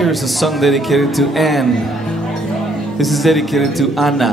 Here's a song dedicated to Anne. This is dedicated to Anna,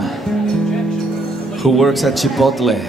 who works at Chipotle.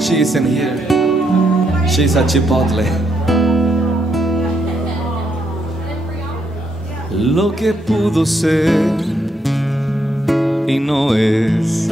She isn't here. She's at Chipotle. Lo que pudo ser y no es,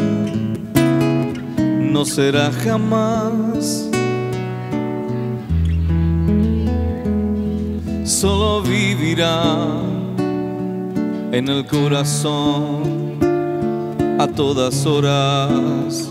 no será jamás. Solo vivirá en el corazón a todas horas.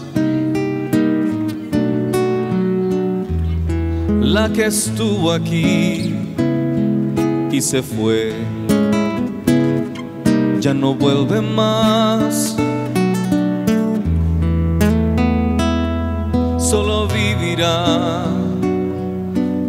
La que estuvo aquí y se fue, ya no vuelve más.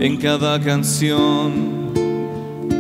En cada canción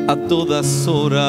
a todas horas.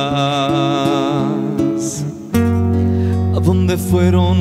¿A dónde fueron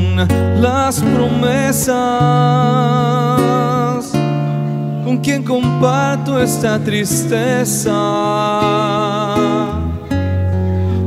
las promesas? ¿Con quién comparto esta tristeza?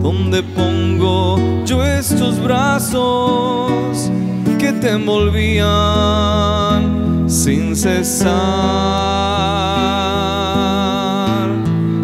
¿Dónde pongo yo estos brazos que te envolvían sin cesar?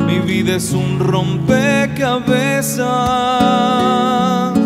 Mi vida es un rompecabezas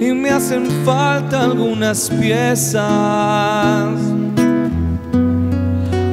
y me hacen falta algunas piezas.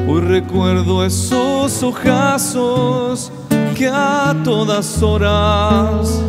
Hoy recuerdo esos ojazos que a todas horas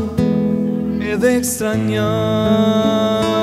he de extrañar.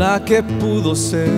La que pudo ser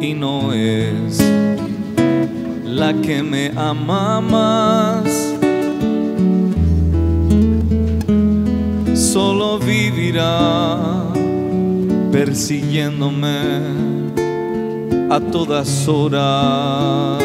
y no es la que me ama más. Solo vivirá persiguiéndome a todas horas.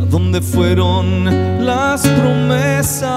¿A dónde fueron las promesas?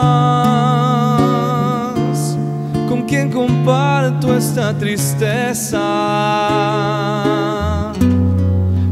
¿Con quién comparto esta tristeza?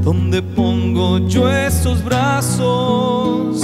¿Dónde pongo yo estos brazos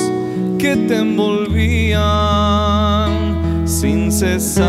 que te envolvían sin cesar?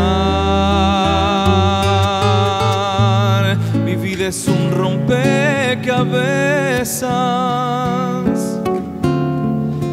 Mi vida es un rompecabezas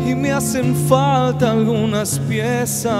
y me hacen falta algunas piezas.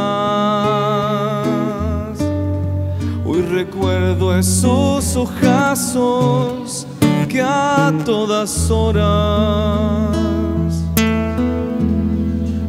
Hoy recuerdo esos ojazos que a todas horas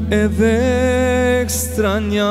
he de extrañar.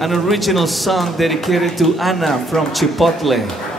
An original song dedicated to Anna from Chipotle.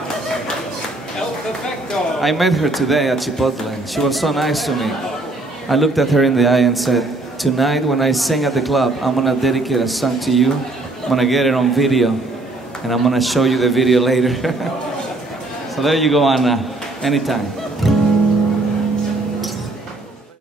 I met her today at Chipotle. She was so nice to me. I looked at her in the eye and said, Tonight, when I sing at the club, I'm gonna dedicate a song to you. I'm gonna get it on video, and I'm gonna show you the video later. so there you go, Anna. Anytime.